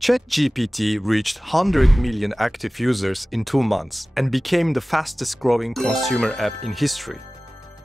ChatGPT reached 100 million active users in two months and became the fastest growing consumer app in history.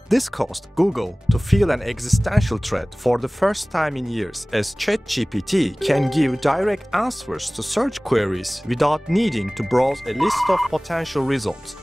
This caused Google to feel an existential threat for the first time in years as ChatGPT can give direct answers to search queries without needing to browse a list of potential results,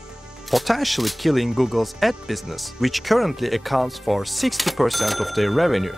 potentially killing Google's ad business, which currently accounts for 60% of their revenue.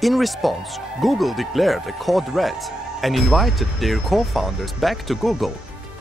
In response, Google declared a code red and invited their co-founders back to Google.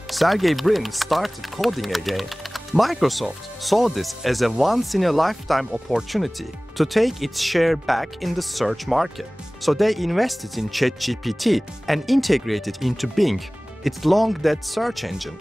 Sergey Brin started coding again. Microsoft saw this as a once-in-a-lifetime opportunity to take its share back in the search market. So they invested in ChatGPT and integrated into Bing, its long-dead search engine.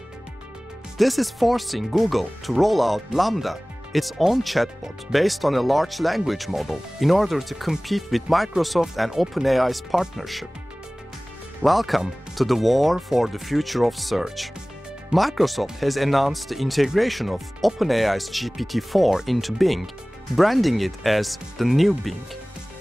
This is forcing Google to roll out LaMDA, its own chatbot based on a large language model, in order to compete with Microsoft and OpenAI's partnership. Welcome to the war for the future of search. Microsoft has announced the integration of OpenAI's GPT-4 into Bing, branding it as the new Bing.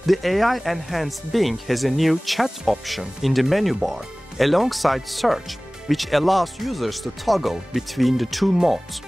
The AI-enhanced Bing has a new chat option in the menu bar, alongside search, which allows users to toggle between the two modes.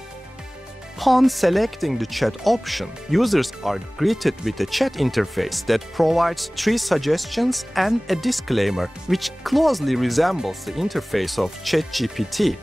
Upon selecting the chat option, users are greeted with a chat interface that provides three suggestions and a disclaimer, which closely resembles the interface of ChatGPT.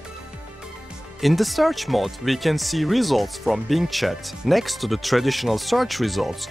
In the search mode, we can see results from Bing Chat next to the traditional search results.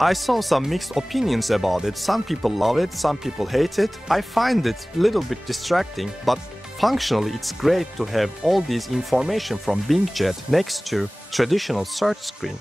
I saw some mixed opinions about it. Some people love it, some people hate it. I find it a little bit distracting, but Functionally, it's great to have all this information from Bing Chat next to traditional search screen.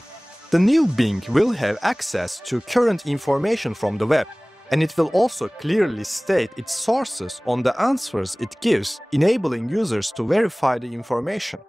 The new Bing will have access to current information from the web, and it will also clearly state its sources on the answers it gives, enabling users to verify the information.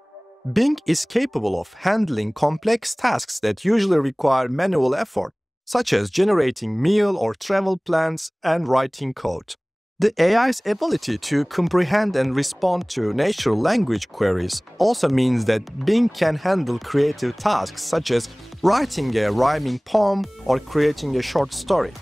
Bing is capable of handling complex tasks that usually require manual effort, such as generating meal or travel plans and writing code. The AI's ability to comprehend and respond to natural language queries also means that Bing can handle creative tasks such as writing a rhyming poem or creating a short story.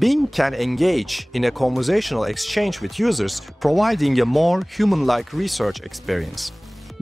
Bing can engage in a conversational exchange with users, providing a more human-like research experience.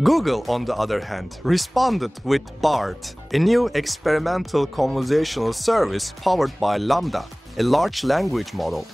Google, on the other hand, responded with BARD, a new experimental conversational service powered by LaMDA, a large language model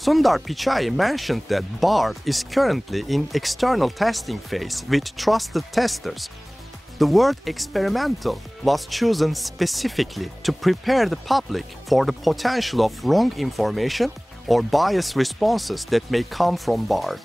Sundar Pichai mentioned that BARD is currently in external testing phase with trusted testers. The word experimental was chosen specifically to prepare the public for the potential of wrong information or biased responses that may come from BARD.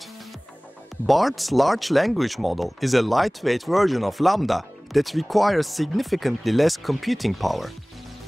BARD's large language model is a lightweight version of LaMDA that requires significantly less computing power.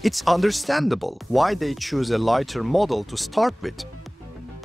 It's understandable why they choose a lighter model to start with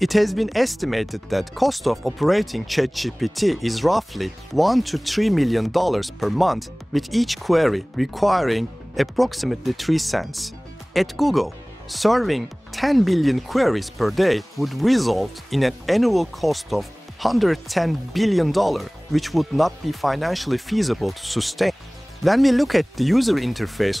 it has been estimated that cost of operating ChatGPT is roughly 1 to 3 million dollars per month with each query requiring approximately 3 cents. At Google, serving 10 billion queries per day would result in an annual cost of 110 billion dollar, which would not be financially feasible to sustain. When we look at the user interface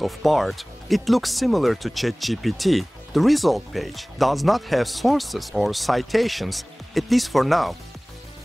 of BARD, it looks similar to ChatGPT, the result page does not have sources or citations, at least for now.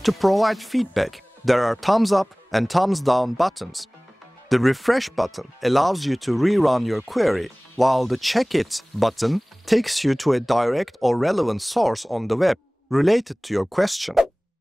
To provide feedback, there are thumbs up and thumbs down buttons. The refresh button allows you to rerun your query, while the check it button takes you to a direct or relevant source on the web related to your question.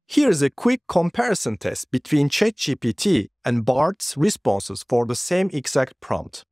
Here's a quick comparison test between ChatGPT and BARD's responses for the same exact prompt.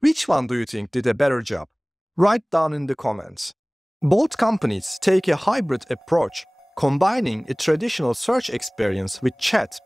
Which one do you think did a better job? Write down in the comments. Both companies take a hybrid approach, combining a traditional search experience with chat.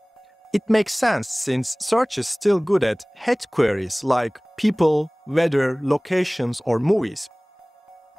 It makes sense since search is still good at head queries like people, weather, locations, or movies.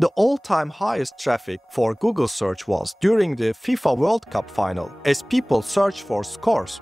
The all-time highest traffic for Google search was during the FIFA World Cup final as people search for scores.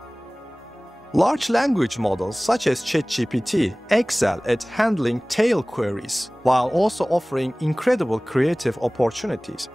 Large language models such as ChatGPT excel at handling tail queries while also offering incredible creative opportunities.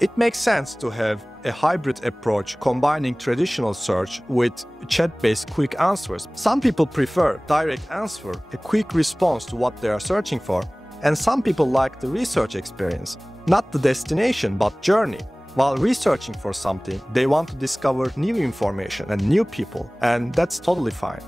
It makes sense to have a hybrid approach combining traditional search with chat-based quick answers. Some people prefer direct answer, a quick response to what they are searching for, and some people like the research experience. Not the destination, but journey. While researching for something, they want to discover new information and new people, and that's totally fine.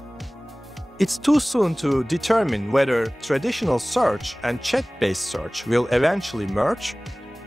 It's too soon to determine whether traditional search and chat-based search will eventually merge.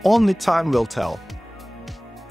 Only time will tell.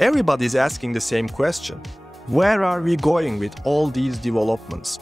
Everybody's asking the same question. Where are we going with all these developments?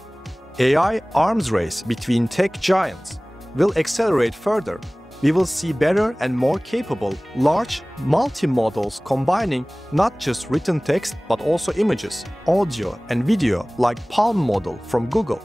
AI arms race between tech giants will accelerate further. We will see better and more capable large multi-models combining not just written text but also images, audio and video like PaLM model from Google.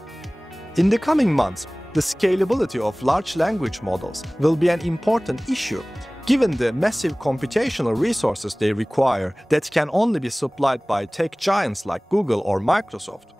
In the coming months, the scalability of large language models will be an important issue, given the massive computational resources they require that can only be supplied by tech giants like Google or Microsoft.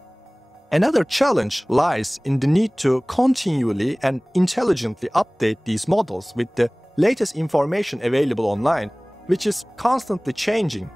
Another challenge lies in the need to continually and intelligently update these models with the latest information available online, which is constantly changing.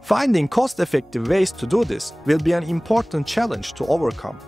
Finding cost-effective ways to do this will be an important challenge to overcome.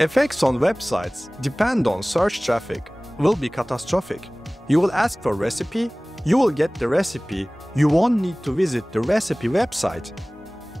Effects on websites depend on search traffic will be catastrophic. You will ask for a recipe, you will get the recipe, you won't need to visit the recipe website.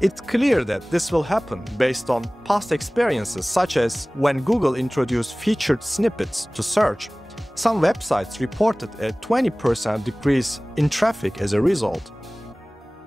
It's clear that this will happen based on past experiences such as when Google introduced featured snippets to search. Some websites reported a 20% decrease in traffic as a result.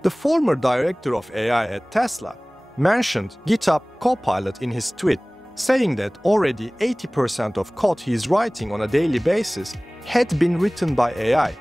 The former director of AI at Tesla mentioned GitHub Copilot in his tweet saying that already 80% of code he is writing on a daily basis had been written by AI.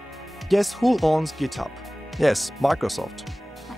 Guess who owns GitHub? Yes, Microsoft.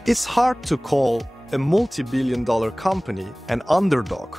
It's hard to call a multi-billion dollar company an underdog,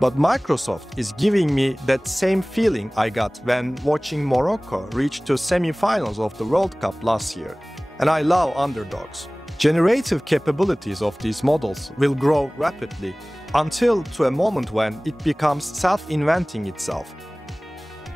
but Microsoft is giving me that same feeling I got when watching Morocco reach to semi-finals of the World Cup last year. And I love underdogs. Generative capabilities of these models will grow rapidly until to a moment when it becomes self-inventing itself.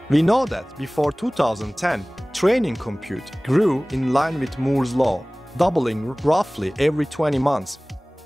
We know that before 2010, training compute grew in line with Moore's law, doubling roughly every 20 months.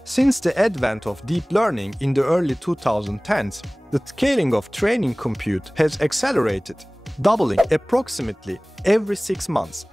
Since the advent of deep learning in the early 2010s, the scaling of training compute has accelerated, doubling approximately every 6 months.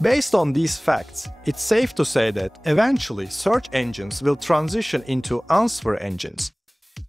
Based on these facts, it's safe to say that eventually search engines will transition into answer engines.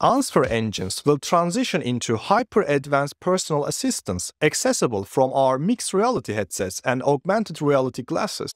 Answer engines will transition into hyper-advanced personal assistants accessible from our mixed reality headsets and augmented reality glasses.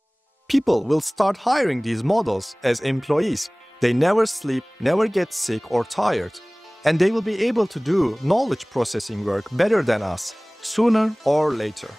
People will start hiring these models as employees. They never sleep, never get sick or tired, and they will be able to do knowledge processing work better than us, sooner or later.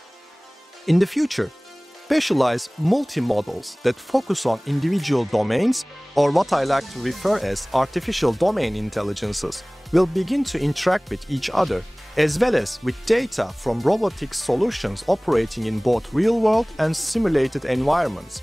In the future, specialized multi-models that focus on individual domains, or what I like to refer as artificial domain intelligences, will begin to interact with each other, as well as with data from robotics solutions operating in both real-world and simulated environments.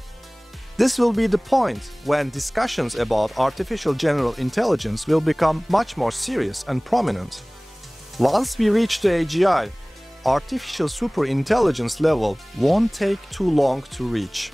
This will be the point when discussions about artificial general intelligence will become much more serious and prominent. Once we reach the AGI, artificial superintelligence level won't take too long to reach.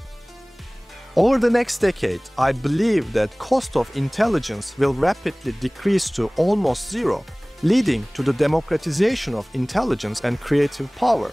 Over the next decade, I believe that cost of intelligence will rapidly decrease to almost zero, leading to the democratization of intelligence and creative power.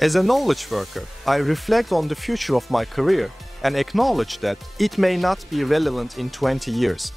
As a knowledge worker, I reflect on the future of my career and acknowledge that it may not be relevant in 20 years.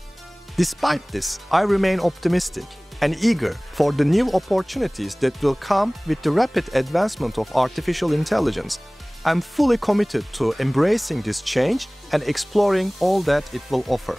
Despite this, I remain optimistic and eager for the new opportunities that will come with the rapid advancement of artificial intelligence. I'm fully committed to embracing this change and exploring all that it will offer.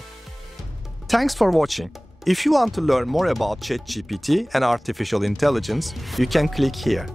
Thanks for watching. If you want to learn more about ChatGPT and artificial intelligence, you can click here.